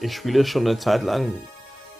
ich spiele schon eine Zeit lang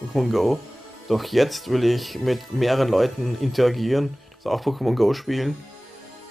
Pokémon Go. Doch jetzt will ich mit mehreren Leuten interagieren, also auch Pokémon Go spielen.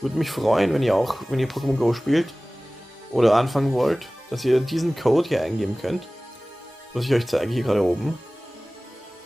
Würde mich freuen, wenn ihr auch, wenn ihr Pokémon Go spielt oder anfangen wollt, dass ihr diesen Code hier eingeben könnt, was ich euch zeige hier gerade oben.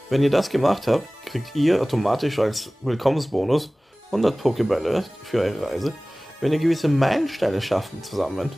Wenn ihr das gemacht habt, kriegt ihr automatisch als Willkommensbonus 100 Pokébälle für eure Reise. Wenn ihr gewisse Meilensteine schaffen zusammen,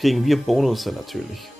kriegen wir Bonusse natürlich.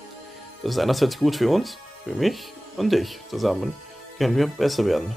Das ist einerseits gut für uns, für mich und dich zusammen. Können wir besser werden.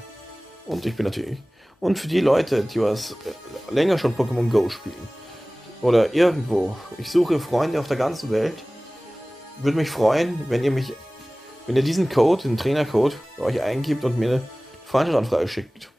Und ich bin natürlich. Und für die Leute, die was äh, länger schon Pokémon Go spielen. Oder irgendwo. Ich suche Freunde auf der ganzen Welt. Würde mich freuen, wenn ihr mich, wenn ihr diesen Code, den Trainercode, bei euch eingibt und mir eine Freundschaftsanfrage schickt.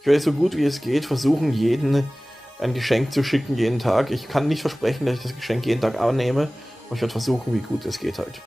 Ich werde so gut wie es geht versuchen, jeden ein Geschenk zu schicken jeden Tag. Ich kann nicht versprechen, dass ich das Geschenk jeden Tag annehme, aber ich werde versuchen, wie gut es geht halt.